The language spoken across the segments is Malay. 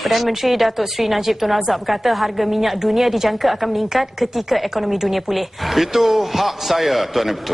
Perdana Menteri Datuk Seri Najib Tun Razak berkata harga minyak dunia dijangka akan meningkat ketika ekonomi dunia pulih. Itu hak saya, Tuan. Itu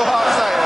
hak saya.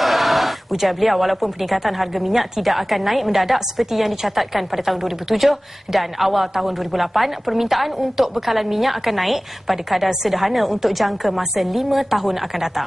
Ujar beliau walaupun peningkatan harga minyak tidak akan naik mendadak seperti yang dicatatkan pada tahun 2007 dan awal tahun 2008, permintaan untuk bekalan minyak akan naik pada kadar sederhana untuk jangka masa lima tahun akan datang.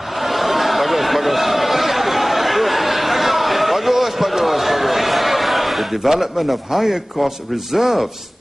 Bagus. Bagus, The development of higher cost reserves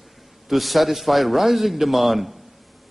to satisfy rising demand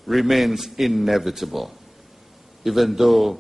remains inevitable, even though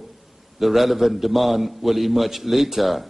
the relevant demand will emerge later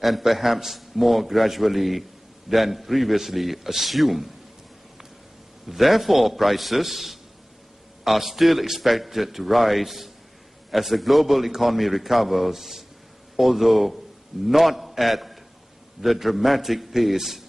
and perhaps more gradually than previously assumed. Therefore, prices are still expected to rise as the global economy recovers, although not at the dramatic pace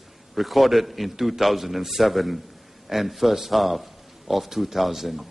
recorded in 2007 and first half of 2008.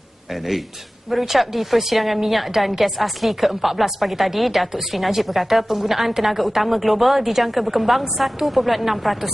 Berucap di persidangan minyak dan gas asli ke-14 pagi tadi, Datuk Seri Najib berkata penggunaan tenaga utama global dijangka berkembang 1.6%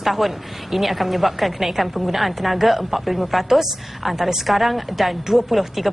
tahun. Ini akan menyebabkan kenaikan penggunaan tenaga 45% antara sekarang dan 2030.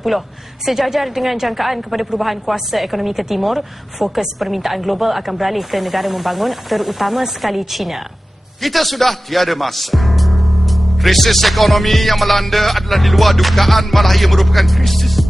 Sejajar dengan jangkaan kepada perubahan kuasa ekonomi ke timur, fokus permintaan global akan beralih ke negara membangun terutama sekali China. Kita sudah tiada masa. Krisis ekonomi yang melanda adalah di luar dugaan malah ia merupakan krisis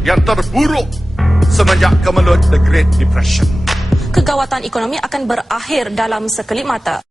yang terburuk semenjak kemelut The Great Depression. kegawatan ekonomi akan berakhir dalam sekelip mata.